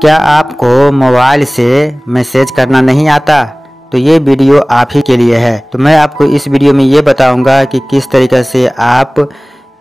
क्या आपको मोबाइल से मैसेज करना नहीं आता? तो ये वीडियो आप ही के लिए है। तो मैं आपको इस वीडियो में ये बताऊँगा कि किस तरीके से आप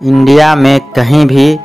इंडिया में कहीं भी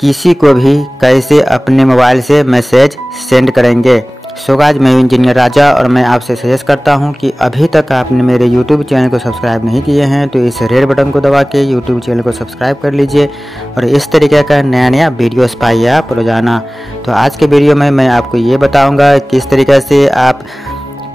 किसी को भी कैसे अपने मोबाइल से मैसेज सेंड करेंगे। सो मैं इंजीनियर राजा और मैं आपसे सजेस्ट करता हूँ कि अभी तक आपने मेरे यूट्यूब चैनल को सब्सक्राइब नहीं किए हैं तो इस रेड बटन को दबा के यूट्यूब चैनल को सब्सक्राइब कर लीजिए और इस तरीके का नया नया वीडियोस पाइए आप रोज़ाना। तो आज के वीडियो में मैं आपको ये बताऊँगा किस तरीके से आप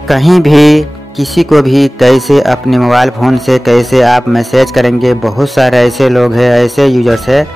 कहीं भी, किसी को भी कैसे अपने मोबाइल फ़ोन से कैसे आप मैसेज करेंगे। बहुत सारे ऐसे लोग हैं, ऐसे यूज़र्स हैं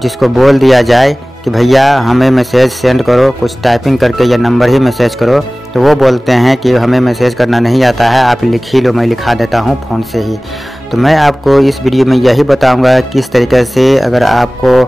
जिसको बोल दिया जाए कि भैया हमें मैसेज सेंड करो, कुछ टाइपिंग करके या नंबर ही मैसेज करो तो वो बोलते हैं कि हमें मैसेज करना नहीं आता है, आप लिख ही लो, मैं लिखा देता हूँ फ़ोन से ही। तो मैं आपको इस वीडियो में यही बताऊँगा किस तरीके से अगर आपको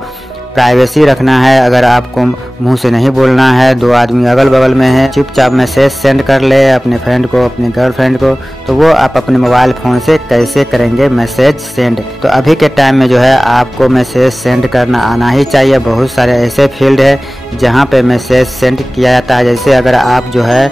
प्राइवेसी रखना है। अगर आपको मुँह से नहीं बोलना है, दो आदमी अगल बगल में है, चुपचाप मैसेज सेंड कर ले अपने फ्रेंड को, अपने गर्लफ्रेंड को तो वो आप अपने मोबाइल फ़ोन से कैसे करेंगे मैसेज सेंड? तो अभी के टाइम में जो है, आपको मैसेज सेंड करना आना ही चाहिए। बहुत सारे ऐसे फ़ील्ड है जहाँ पे मैसेज सेंड किया जाता है। जैसे अगर आप जो है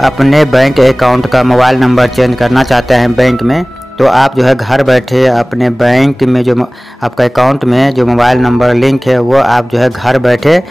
अपने बैंक अकाउंट का मोबाइल नंबर चेंज करना चाहते हैं बैंक में तो आप जो है घर बैठे अपने बैंक में जो आपका अकाउंट में जो मोबाइल नंबर लिंक है, वो आप जो है घर बैठे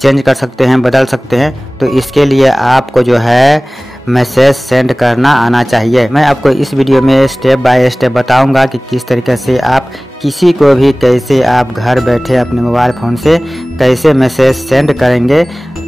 चेंज कर सकते हैं, बदल सकते हैं। तो इसके लिए आपको जो है मैसेज सेंड करना आना चाहिए। मैं आपको इस वीडियो में स्टेप बाय स्टेप बताऊँगा कि किस तरीके से आप किसी को भी कैसे आप घर बैठे अपने मोबाइल फ़ोन से कैसे मैसेज सेंड करेंगे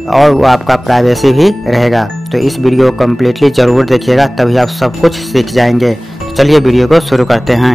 और वो आपका प्राइवेसी भी रहेगा। तो इस वीडियो को कम्प्लीटली ज़रूर देखिएगा, तभी आप सब कुछ सीख जाएँगे। चलिए वीडियो को शुरू करते हैं।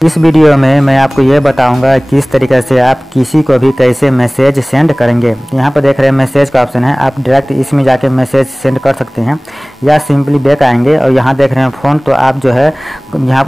इस वीडियो में मैं आपको ये बताऊँगा किस तरीके से आप किसी को भी कैसे मैसेज सेंड करेंगे। यहाँ पर देख रहे हैं मैसेज का ऑप्शन है, आप डायरेक्ट इसमें जाके मैसेज सेंड कर सकते हैं या सिंपली बैक आएँगे और यहाँ देख रहे हैं फ़ोन तो आप जो है, यहाँ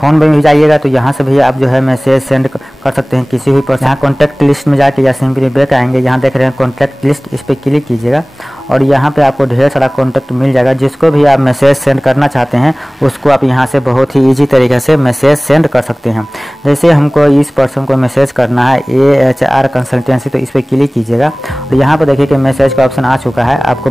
फ़ोन में भी जाइएगा तो यहाँ से भी आप जो है मैसेज सेंड कर सकते हैं किसी भी पर्सन यहाँ कॉन्टैक्ट लिस्ट में जाके या सिंपली बैक आएँगे। यहाँ देख रहे हैं कॉन्टैक्ट लिस्ट इस पर क्लिक कीजिएगा और यहाँ पे आपको ढेर सारा कॉन्टैक्ट मिल जाएगा। जिसको भी आप मैसेज सेंड करना चाहते हैं, उसको आप यहाँ से बहुत ही ईजी तरीके से मैसेज सेंड कर सकते हैं। जैसे हमको इस पर्सन को मैसेज करना है ए एच आर कंसल्टेंसी तो इस पर क्लिक कीजिएगा। और यहाँ पर देखिए कि मैसेज का ऑप्शन आ चुका है, आपको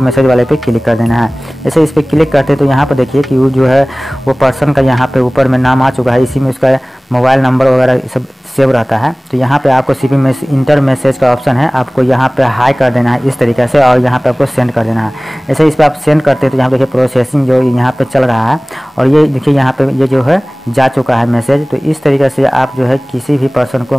मैसेज वाले पे क्लिक कर देना है। जैसे इस पर क्लिक करते तो यहाँ पर देखिए कि वो जो है, वो पर्सन का यहाँ पर ऊपर में नाम आ चुका है। इसी में उसका मोबाइल नंबर वगैरह सब सेव रहता है। तो यहाँ पे आपको सी पी इंटर मैसेज का ऑप्शन है। आपको यहाँ पे हाई कर देना है इस तरीके से और यहाँ पे आपको सेंड कर देना है। ऐसे इस पर आप सेंड करते हैं तो यहाँ देखिए प्रोसेसिंग जो यहाँ पे चल रहा है और ये देखिए यहाँ पे ये जो है जा चुका है मैसेज तो इस तरीके से आप जो है किसी भी पर्सन को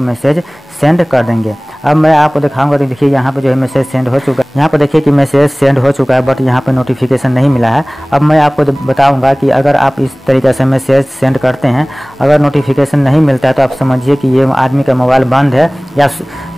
मैसेज सेंड कर देंगे। अब मैं आपको दिखाऊँगा तो देखिए यहाँ पे जो है मैसेज सेंड हो चुका है। यहाँ पर देखिए कि मैसेज सेंड हो चुका है बट यहाँ पे नोटिफिकेशन नहीं मिला है। अब मैं आपको बताऊँगा कि अगर आप इस तरीके से मैसेज सेंड करते हैं, अगर नोटिफिकेशन नहीं मिलता है तो आप समझिए कि ये आदमी का मोबाइल बंद है, या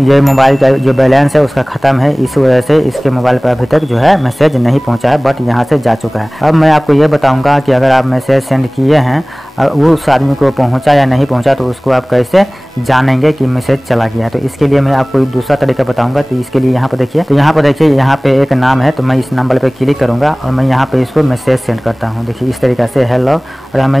ये मोबाइल का जो बैलेंस है, उसका ख़त्म है। इस वजह से इसके मोबाइल पर अभी तक जो है मैसेज नहीं पहुँचा है बट यहाँ से जा चुका है। अब मैं आपको ये बताऊँगा कि अगर आप मैसेज सेंड किए हैं वो उस आदमी को पहुँचा या नहीं पहुँचा तो उसको आप कैसे जानेंगे कि मैसेज चला गया तो इसके लिए मैं आपको दूसरा तरीका बताऊँगा तो इसके लिए यहाँ पर देखिए। तो यहाँ पर देखिए, यहाँ पे एक नाम है तो मैं इस नंबर पर क्लिक करूँगा और मैं यहाँ पे इसको मैसेज सेंड करता हूँ। देखिए, इस तरीके से हेलो और मैं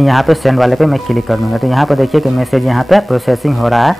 यहाँ पे सेंड वाले पे मैं क्लिक कर दूँगा। तो यहाँ पर देखिए कि मैसेज यहाँ पे प्रोसेसिंग हो रहा है,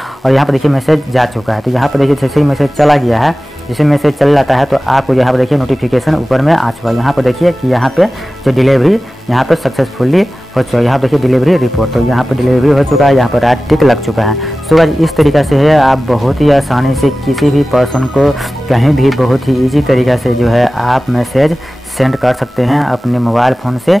और यहाँ पर देखिए मैसेज जा चुका है। तो यहाँ पर देखिए, जैसे ही मैसेज चला गया है जैसे मैसेज चल जाता है तो आपको यहाँ पर देखिए नोटिफिकेशन ऊपर में आ चुका है। यहाँ पर देखिए कि यहाँ पे जो डिलीवरी यहाँ पर सक्सेसफुली हो चुका है। यहाँ पर देखिए डिलीवरी रिपोर्ट तो यहाँ पर डिलीवरी हो चुका है यहाँ पर राइट टिक लग चुका है। सो so, इस तरीके से है आप बहुत ही आसानी से किसी भी पर्सन को कहीं भी बहुत ही ईजी तरीक़े से जो है आप मैसेज सेंड कर सकते हैं अपने मोबाइल फ़ोन से।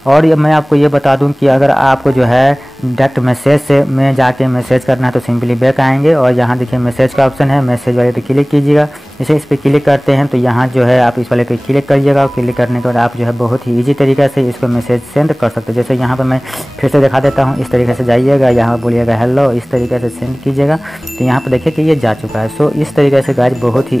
और मैं आपको ये बता दूँ कि अगर आपको जो है डायरेक्ट मैसेज से में जाके मैसेज करना है तो सिंपली बैक आएँगे और यहाँ देखिए मैसेज का ऑप्शन है। मैसेज वाले पे क्लिक कीजिएगा। जैसे इस पर क्लिक करते हैं तो यहाँ जो है आप इस वाले पे क्लिक करिएगा और क्लिक करने के बाद आप जो है बहुत ही ईजी तरीके से इसको मैसेज सेंड कर सकते हो। जैसे यहाँ पर मैं फिर से दिखा देता हूँ। इस तरीके से जाइएगा। यहाँ बोलिएगा हेलो इस तरीके से सेंड कीजिएगा। तो यहाँ पर देखिए कि ये जा चुका है। सो इस तरीके से गाइज़ बहुत ही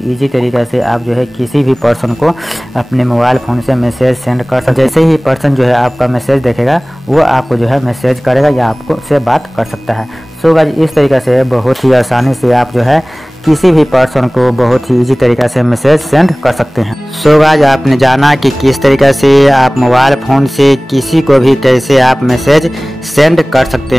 ईजी तरीके से आप जो है किसी भी पर्सन को अपने मोबाइल फ़ोन से मैसेज सेंड कर सकते जैसे ही पर्सन जो है आपका मैसेज देखेगा, वो आपको जो है मैसेज करेगा। या आपको से बात कर सकता है। सो गाइज़ इस तरीके से बहुत ही आसानी से आप जो है किसी भी पर्सन को बहुत ही इजी तरीके से मैसेज सेंड कर सकते हैं। सो गाइज़ आपने जाना कि किस तरीके से आप मोबाइल फ़ोन से किसी को भी कैसे आप मैसेज सेंड कर सकते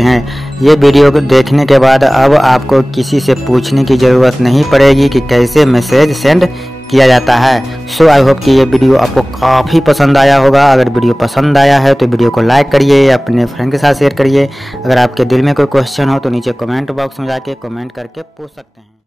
हैं। ये वीडियो देखने के बाद अब आपको किसी से पूछने की ज़रूरत नहीं पड़ेगी कि कैसे मैसेज सेंड किया जाता है। सो आई होप कि ये वीडियो आपको काफ़ी पसंद आया होगा। अगर वीडियो पसंद आया है तो वीडियो को लाइक करिए, अपने फ्रेंड के साथ शेयर करिए। अगर आपके दिल में कोई क्वेश्चन हो तो नीचे कमेंट बॉक्स में जाके कमेंट करके पूछ सकते हैं।